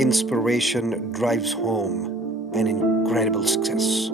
inspiration drives home an incredible success.